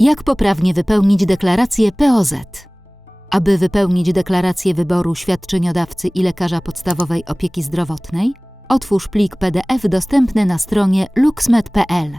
Jak poprawnie wypełnić deklarację POZ? Aby wypełnić deklarację wyboru świadczeniodawcy i lekarza podstawowej opieki zdrowotnej, otwórz plik PDF dostępny na stronie luxmed.pl.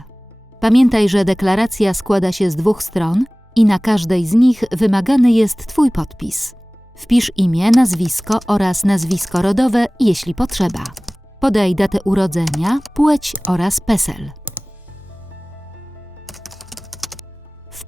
Pamiętaj, że deklaracja składa się z dwóch stron i na każdej z nich wymagany jest Twój podpis. Wpisz imię, nazwisko oraz nazwisko rodowe, jeśli potrzeba. Podaj datę urodzenia, płeć oraz PESEL.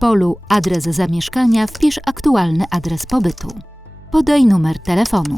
Polu adres zamieszkania wpisz aktualny adres pobytu. Podaj numer telefonu.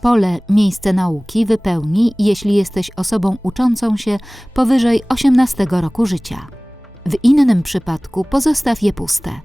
Pole miejsce nauki wypełnij, jeśli jesteś osobą uczącą się powyżej 18 roku życia. W innym przypadku pozostaw je puste.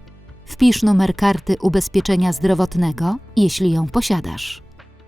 Wpisz numer karty ubezpieczenia zdrowotnego, jeśli ją posiadasz.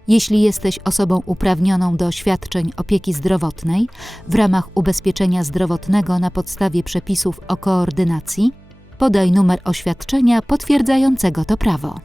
Jeśli jesteś osobą uprawnioną do świadczeń opieki zdrowotnej w ramach ubezpieczenia zdrowotnego na podstawie przepisów o koordynacji, podaj numer oświadczenia potwierdzającego to prawo.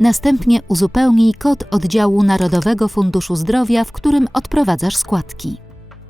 Następnie uzupełnij kod oddziału Narodowego Funduszu Zdrowia, w którym odprowadzasz składki.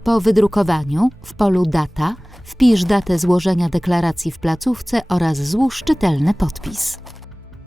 Po wydrukowaniu w polu Data wpisz datę złożenia deklaracji w placówce oraz złóż czytelny podpis.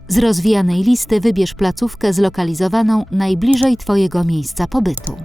Z rozwijanej listy wybierz placówkę zlokalizowaną najbliżej Twojego miejsca pobytu.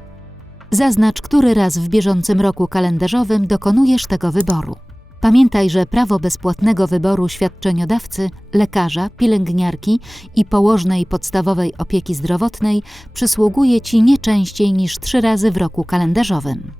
Zaznacz, który raz w bieżącym roku kalendarzowym dokonujesz tego wyboru. Pamiętaj, że prawo bezpłatnego wyboru świadczeniodawcy, lekarza, pielęgniarki i położnej podstawowej opieki zdrowotnej przysługuje Ci nie częściej niż trzy razy w roku kalendarzowym.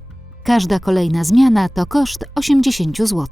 Każda kolejna zmiana to koszt 80 zł.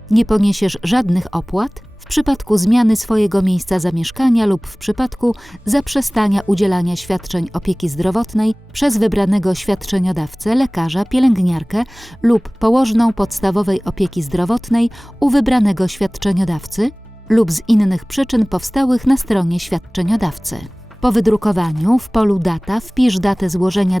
Nie poniesiesz żadnych opłat w przypadku zmiany swojego miejsca zamieszkania lub w przypadku zaprzestania udzielania świadczeń opieki zdrowotnej przez wybranego świadczeniodawcę, lekarza, pielęgniarkę lub położną podstawowej opieki zdrowotnej u wybranego świadczeniodawcy lub z innych przyczyn powstałych na stronie świadczeniodawcy. Po wydrukowaniu w polu Data wpisz datę złożenia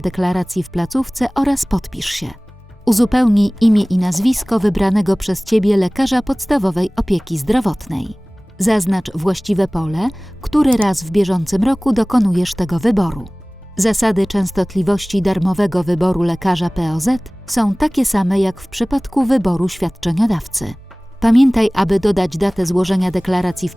deklaracji w placówce oraz podpisz się. Uzupełnij imię i nazwisko wybranego przez Ciebie lekarza podstawowej opieki zdrowotnej. Zaznacz właściwe pole, który raz w bieżącym roku dokonujesz tego wyboru. Zasady częstotliwości darmowego wyboru lekarza POZ są takie same jak w przypadku wyboru świadczeniodawcy. Pamiętaj, aby dodać datę złożenia deklaracji w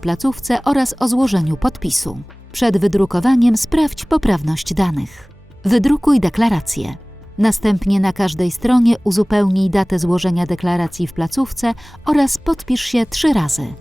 placówce oraz o złożeniu podpisu. Przed wydrukowaniem sprawdź poprawność danych. Wydrukuj deklarację. Następnie na każdej stronie uzupełnij datę złożenia deklaracji w placówce oraz podpisz się trzy razy.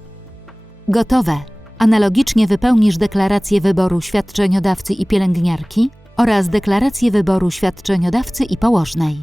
Gotowe! Analogicznie wypełnisz deklarację wyboru świadczeniodawcy i pielęgniarki oraz deklarację wyboru świadczeniodawcy i położnej.